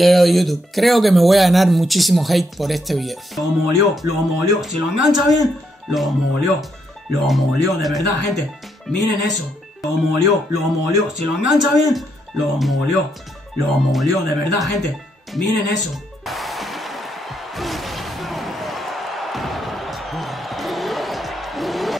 Yo, yo, YouTube, creo que me voy a ganar muchísimo hate por este video. Lo molió, lo molió. Si lo engancha bien, lo molió. Lo molió, de verdad, gente. Miren eso. Lo molió, lo molió. Si lo engancha bien, lo molió. Lo molió, de verdad, gente. Miren eso.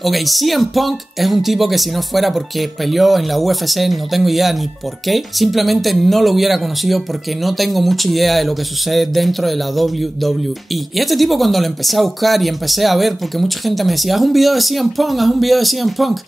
Ok, CM Punk es un tipo que si no fuera porque peleó en la UFC, no tengo idea ni por qué. Simplemente no lo hubiera conocido porque no tengo mucha idea de lo que sucede dentro de la WWE. Y este tipo cuando lo empecé a buscar y empecé a ver, porque mucha gente me decía, haz un video de CM Punk, haz un video de CM Punk.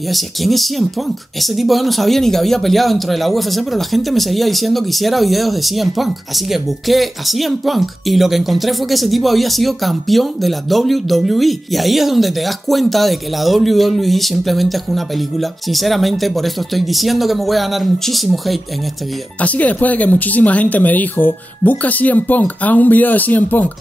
Y yo decía, ¿quién es CM Punk? Ese tipo yo no sabía ni que había peleado dentro de la UFC, pero la gente me seguía diciendo que hiciera videos de CM Punk. Así que busqué a CM Punk y lo que encontré fue que ese tipo había sido campeón de la WWE. Y ahí es donde te das cuenta de que la WWE simplemente es una película. Sinceramente, por esto estoy diciendo que me voy a ganar muchísimo hate en este video. Así que después de que muchísima gente me dijo, busca CM Punk, haz un video de CM Punk,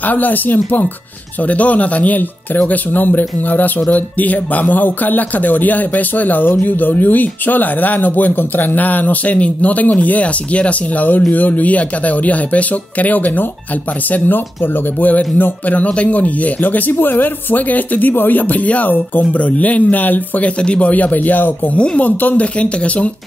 habla de CM Punk, sobre todo Nathaniel, creo que es su nombre, un abrazo, bro. Dije, vamos a buscar las categorías de peso de la WWE. Yo la verdad no puedo encontrar nada, no sé, ni, no tengo ni idea siquiera si en la WWE hay categorías de peso. Creo que no, al parecer no, por lo que pude ver no, pero no tengo ni idea. Lo que sí pude ver fue que este tipo había peleado con Brock Lesnar, fue que este tipo había peleado con un montón de gente que son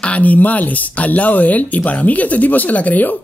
animales al lado de él y para mí que este tipo se la creyó.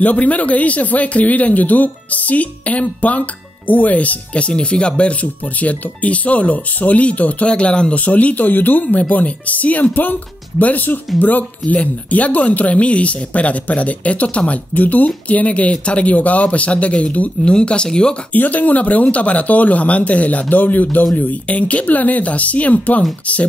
Lo primero que hice fue escribir en YouTube CM Punk US, que significa versus, por cierto. Y solo, solito, estoy aclarando, solito YouTube me pone CM Punk versus Brock Lesnar. Y algo dentro de mí dice, espérate, espérate, esto está mal. YouTube tiene que estar equivocado a pesar de que YouTube nunca se equivoca. Y yo tengo una pregunta para todos los amantes de la WWE. ¿En qué planeta CM Punk se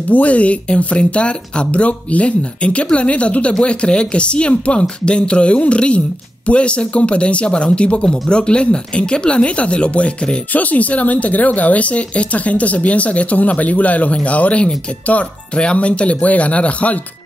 puede enfrentar a Brock Lesnar? ¿En qué planeta tú te puedes creer que CM Punk dentro de un ring puede ser competencia para un tipo como Brock Lesnar. ¿En qué planeta te lo puedes creer? Yo sinceramente creo que a veces esta gente se piensa que esto es una película de los Vengadores en el que Thor realmente le puede ganar a Hulk.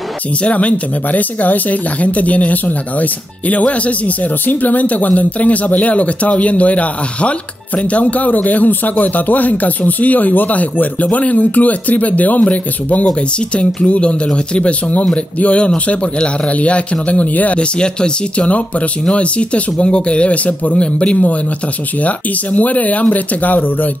Sinceramente, me parece que a veces la gente tiene eso en la cabeza. Y le voy a ser sincero, simplemente cuando entré en esa pelea lo que estaba viendo era a Hulk frente a un cabro que es un saco de tatuajes en calzoncillos y botas de cuero. Lo pones en un club de strippers de hombres, que supongo que existe en club donde los strippers son hombres. Digo yo, no sé, porque la realidad es que no tengo ni idea de si esto existe o no, pero si no existe, supongo que debe ser por un embrismo de nuestra sociedad. Y se muere de hambre este cabro, bro.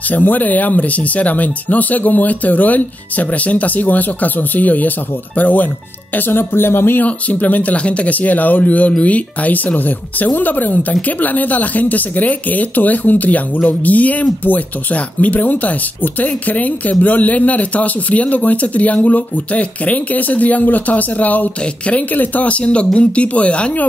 Se muere de hambre, sinceramente. No sé cómo este bro se presenta así con esos calzoncillos y esas botas. Pero bueno, eso no es problema mío, simplemente la gente que sigue la WWE, ahí se los dejo. Segunda pregunta, ¿en qué planeta la gente se cree que esto es un triángulo? Bien puesto. O sea, mi pregunta es, ¿ustedes creen que Brock Lesnar estaba sufriendo con este triángulo? ¿Ustedes creen que ese triángulo estaba cerrado? ¿Ustedes creen que le estaba haciendo algún tipo de daño a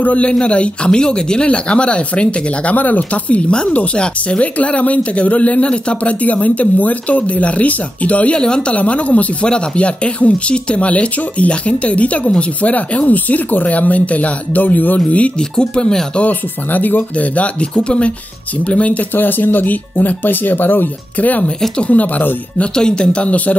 Brock Lesnar ahí? Amigo, que tienes la cámara de frente, que la cámara lo está filmando. O sea, se ve claramente que Brock Lesnar está prácticamente muerto de la risa. Y todavía levanta la mano como si fuera a tapiar. Es un chiste mal hecho y la gente grita como si fuera... Es un circo realmente la WWE. Discúlpenme a todos sus fanáticos. De verdad, discúlpenme. Simplemente estoy haciendo aquí una especie de parodia. Créanme, esto es una parodia. No estoy intentando ser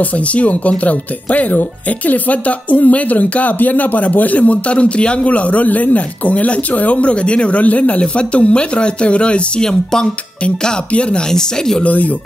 ofensivo en contra de usted. Pero es que le falta un metro en cada pierna para poderle montar un triángulo a Brock Lesnar. Con el ancho de hombro que tiene Brock Lesnar. Le falta un metro a este bro de CM Punk en cada pierna. En serio lo digo.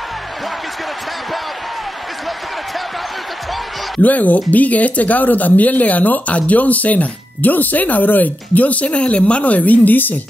Luego vi que este cabro también le ganó a John Cena. John Cena, bro. John Cena es el hermano de Vin Diesel.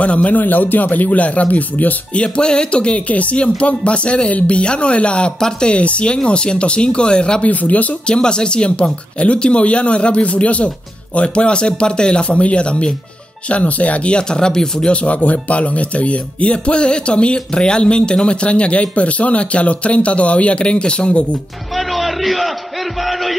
Bueno, al menos en la última película de Rápido y Furioso. Y después de esto, que, que CM Punk va a ser el villano de la parte 100 o 105 de Rápido y Furioso. ¿Quién va a ser CM Punk? ¿El último villano de Rápido y Furioso? ¿O después va a ser parte de la familia también? Ya no sé, aquí hasta Rápido y Furioso va a coger palo en este video. Y después de esto, a mí realmente no me extraña que hay personas que a los 30 todavía creen que son Goku. ¡Mano arriba, hermano y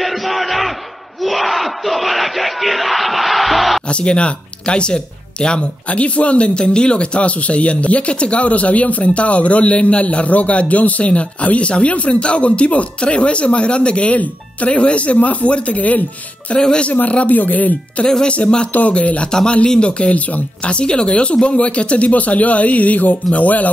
hermana! ¡Guau! ¡Toma la que quedaba! Así que nada, Kaiser, te amo. Aquí fue donde entendí lo que estaba sucediendo. Y es que este cabro se había enfrentado a Brock Lesnar, La Roca, John Cena. se había enfrentado con tipos tres veces más grandes que él. Tres veces más fuerte que él. Tres veces más rápido que él. Tres veces más todo que él. Hasta más lindos que él son. Así que lo que yo supongo es que este tipo salió de ahí y dijo, me voy a la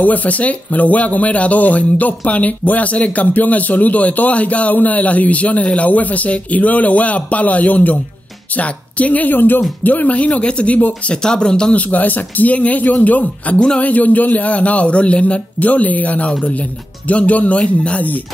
UFC, me los voy a comer a todos en dos panes. Voy a ser el campeón absoluto de todas y cada una de las divisiones de la UFC. Y luego le voy a dar palo a John John. O sea, ¿quién es John John? Yo me imagino que este tipo se estaba preguntando en su cabeza, ¿quién es John John? ¿Alguna vez John John le ha ganado a Brock Lesnar? Yo le he ganado a Brock Lesnar. John John no es nadie.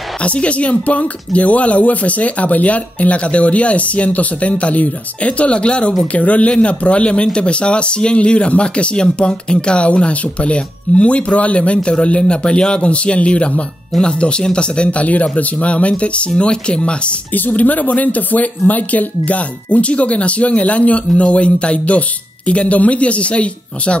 Así que CM Punk llegó a la UFC a pelear en la categoría de 170 libras. Esto lo aclaro porque Brock Lesnar probablemente pesaba 100 libras más que CM Punk en cada una de sus peleas. Muy probablemente Brock Lesnar peleaba con 100 libras más, unas 270 libras aproximadamente, si no es que más. Y su primer oponente fue Michael Gall, un chico que nació en el año 92 y que en 2016, o sea,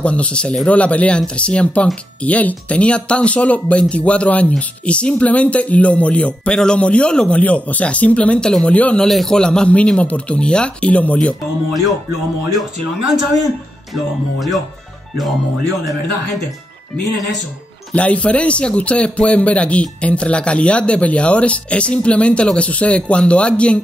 cuando se celebró la pelea entre CM Punk y él, tenía tan solo 24 años y simplemente lo molió. Pero lo molió, lo molió, o sea, simplemente lo molió, no le dejó la más mínima oportunidad y lo molió. Lo molió, lo molió, si lo engancha bien, lo molió, lo molió, de verdad, gente, miren eso. La diferencia que ustedes pueden ver aquí entre la calidad de peleadores es simplemente lo que sucede cuando alguien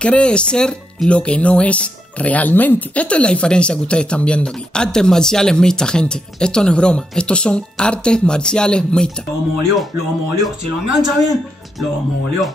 cree ser lo que no es realmente. Esta es la diferencia que ustedes están viendo aquí. Artes marciales mixtas, gente. Esto no es broma. Estos son artes marciales mixtas. Lo molió, lo molió. Si lo engancha bien, lo molió.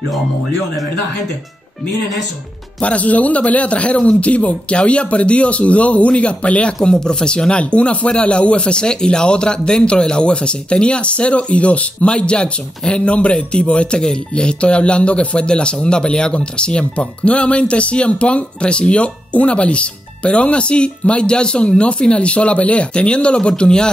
Lo molió, de verdad, gente. Miren eso. Para su segunda pelea trajeron un tipo que había perdido sus dos únicas peleas como profesional, una fuera de la UFC y la otra dentro de la UFC. Tenía 0 y 2. Mike Jackson es el nombre del tipo este que les estoy hablando que fue de la segunda pelea contra CM Punk. Nuevamente CM Punk recibió una paliza. Pero aún así, Mike Jackson no finalizó la pelea, teniendo la oportunidad de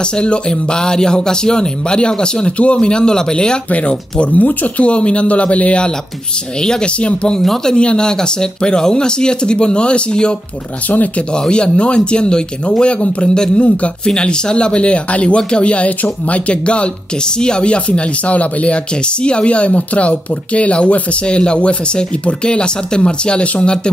hacerlo en varias ocasiones. En varias ocasiones estuvo dominando la pelea, pero por mucho estuvo dominando la pelea. se veía que CM Punk no tenía nada que hacer, pero aún así este tipo no decidió, por razones que todavía no entiendo y que no voy a comprender nunca, finalizar la pelea, al igual que había hecho Michael Gall, que sí había finalizado la pelea, que sí había demostrado por qué la UFC es la UFC y por qué las artes marciales son artes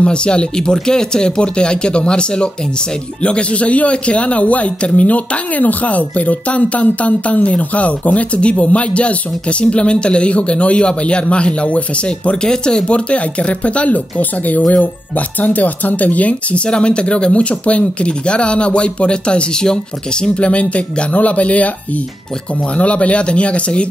marciales y por qué este deporte hay que tomarse en serio. Lo que sucedió es que Dana White terminó tan enojado, pero tan, tan, tan, tan enojado con este tipo, Mike Jackson, que simplemente le dijo que no iba a pelear más en la UFC. Porque este deporte hay que respetarlo, cosa que yo veo bastante, bastante bien. Sinceramente creo que muchos pueden criticar a Dana White por esta decisión, porque simplemente ganó la pelea y pues como ganó la pelea tenía que seguir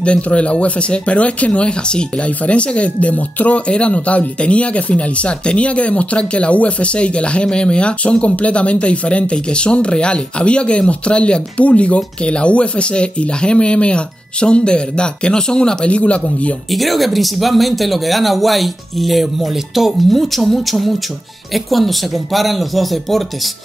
dentro de la UFC, pero es que no es así. La diferencia que demostró era notable. Tenía que finalizar, tenía que demostrar que la UFC y que las MMA son completamente diferentes y que son reales. Había que demostrarle al público que la UFC y las MMA son de verdad, que no son una película con guion. Y creo que principalmente lo que Dana White le molestó mucho, mucho, mucho es cuando se comparan los dos deportes.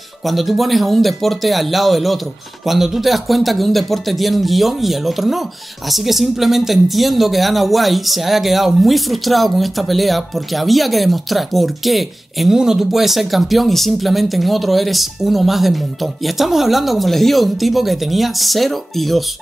Cuando tú pones a un deporte al lado del otro. Cuando tú te das cuenta que un deporte tiene un guion y el otro no. Así que simplemente entiendo que Dana White se haya quedado muy frustrado con esta pelea porque había que demostrar por qué en uno tú puedes ser campeón y simplemente en otro eres uno más del montón. Y estamos hablando, como les digo, de un tipo que tenía 0 y 2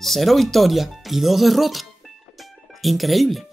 cero victorias y dos derrotas. Increíble.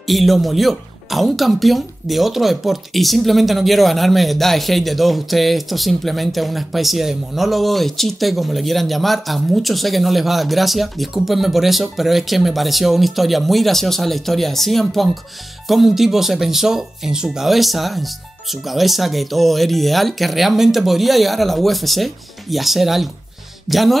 Y lo molió a un campeón de otro deporte. Y simplemente no quiero ganarme de hate de todos ustedes. Esto simplemente es una especie de monólogo, de chiste, como le quieran llamar. A muchos sé que no les va a dar gracia. Discúlpenme por eso, pero es que me pareció una historia muy graciosa la historia de CM Punk. Como un tipo se pensó en su cabeza, en su cabeza que todo era ideal, que realmente podría llegar a la UFC y hacer algo ya no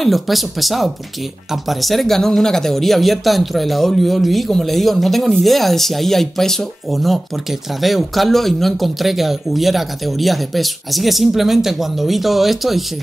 en los pesos pesados, porque al parecer ganó en una categoría abierta dentro de la WWE, como le digo, no tengo ni idea de si ahí hay peso o no, porque traté de buscarlo y no encontré que hubiera categorías de peso. Así que simplemente cuando vi todo esto dije,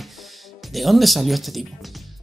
¿de dónde salió este tipo?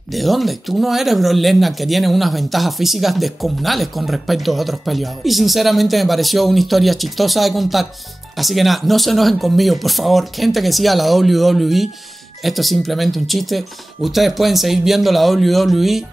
¿De dónde? Tú no eres Brock Lesnar que tiene unas ventajas físicas descomunales con respecto a otros peleadores. Y sinceramente me pareció una historia chistosa de contar. Así que nada, no se enojen conmigo, por favor. Gente que siga la WWE esto es simplemente un chiste. Ustedes pueden seguir viendo la WWE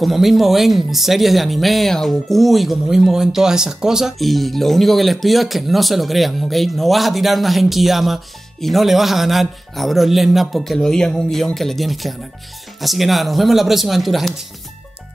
como mismo ven series de anime a Goku y como mismo ven todas esas cosas. Y lo único que les pido es que no se lo crean, ¿ok? No vas a tirar una Genkidama y no le vas a ganar a Brock Lesnar porque lo digan un guion que le tienes que ganar. Así que nada, nos vemos en la próxima aventura, gente.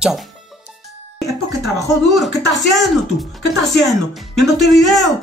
Chao. es porque trabajó duro. ¿Qué estás haciendo tú? ¿Qué estás haciendo? Viendo este video.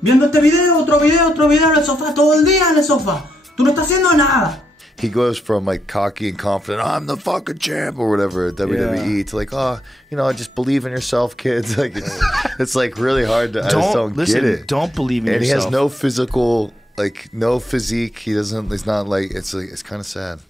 Viendo este video, otro video, otro video en el sofá, todo el día en el sofá. Tú no estás haciendo nada. he goes from like cocky and confident, I'm the fucking champ or whatever at WWE to like, oh, you know, just believe in yourself, kids. Like it's, it's like really hard to I just Don't- don't listen, get it. don't believe in and he has no physical like no physique. He doesn't. He's not like it's like it's kind of sad.